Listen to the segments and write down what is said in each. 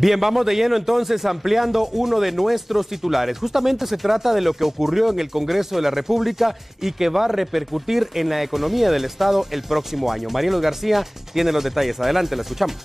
Bien, vamos de lleno entonces ampliando uno de nuestros titulares. Justamente se trata de lo que ocurrió en el Congreso de la República y que va a repercutir en la economía del Estado el próximo año. Marielos García tiene los detalles. Adelante, la escuchamos.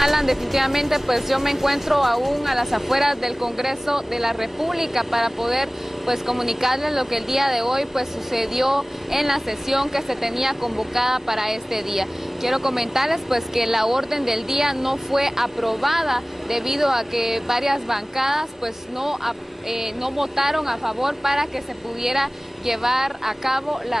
Alan, definitivamente pues yo me encuentro aún a las afueras del Congreso de la República para poder pues comunicarles lo que el día de hoy pues sucedió en la sesión que se tenía convocada para este día. Quiero comentarles pues que la orden del día no fue aprobada debido a que varias bancadas pues no, eh, no votaron a favor para que se pudiera llevar a cabo la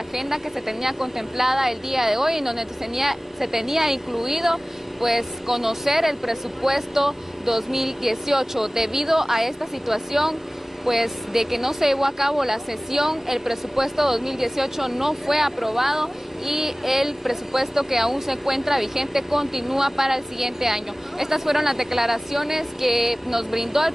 agenda que se tenía contemplada el día de hoy, en donde tenía, se tenía incluido pues conocer el presupuesto 2018. Debido a esta situación, pues de que no se llevó a cabo la sesión, el presupuesto 2018 no fue aprobado y el presupuesto que aún se encuentra vigente continúa para el siguiente año. Estas fueron las declaraciones que nos brindó el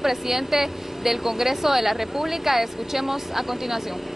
presidente del Congreso de la República. Escuchemos a continuación.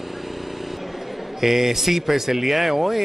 Eh, sí, pues el día de hoy eh,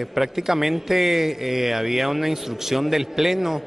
eh, prácticamente había una instrucción del Pleno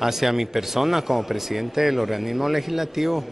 hacia mi persona como presidente del organismo legislativo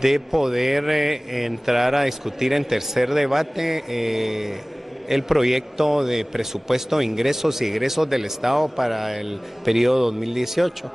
de poder entrar a discutir en tercer debate el proyecto de presupuesto de ingresos y egresos del Estado para el periodo 2018.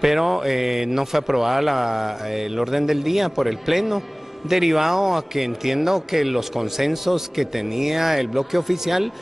Pero eh, no fue aprobada el orden del día por el Pleno, derivado a que entiendo que los consensos que tenía el bloque oficial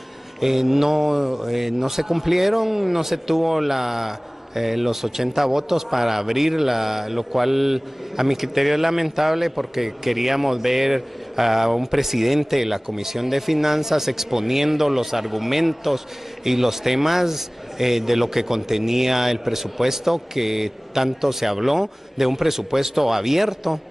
eh, no, eh, no se cumplieron, no se tuvo la eh, los 80 votos para abrirla, lo cual a mi criterio es lamentable porque queríamos ver a un presidente de la Comisión de Finanzas exponiendo los argumentos y los temas de lo que contenía el presupuesto, que tanto se habló de un presupuesto abierto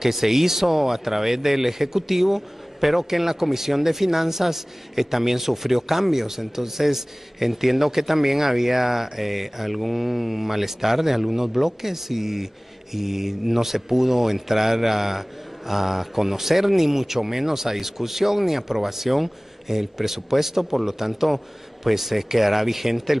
que se hizo a través del Ejecutivo pero que en la Comisión de Finanzas eh, también sufrió cambios. Entonces entiendo que también había eh, algún malestar de algunos bloques y, no se pudo entrar a, conocer, ni mucho menos a discusión ni aprobación el presupuesto, por lo tanto, pues quedará vigente el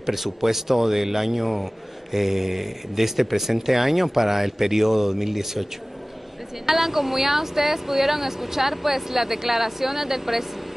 presupuesto del año, eh, de este presente año para el periodo 2018. Alan, como ya ustedes pudieron escuchar, pues las declaraciones del,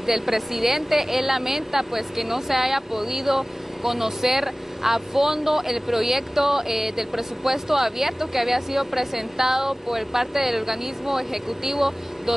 del presidente, él lamenta pues que no se haya podido conocer a fondo el proyecto eh, del presupuesto abierto que había sido presentado por parte del organismo ejecutivo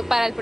para el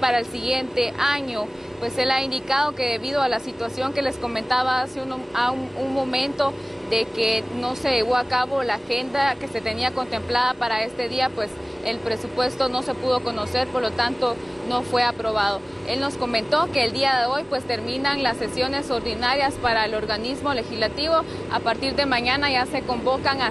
para el siguiente año. Pues él ha indicado que debido a la situación que les comentaba hace un, un momento de que no se llevó a cabo la agenda que se tenía contemplada para este día, pues el presupuesto no se pudo conocer, por lo tanto no fue aprobado. Él nos comentó que el día de hoy pues terminan las sesiones ordinarias para el organismo legislativo. A partir de mañana ya se convocan a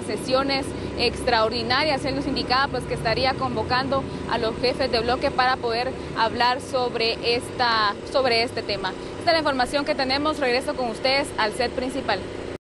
sesiones extraordinarias. Él nos indicaba pues que estaría convocando a los jefes de bloque para poder hablar sobre esta sobre este tema. Esta es la información que tenemos. Regreso con ustedes al set principal.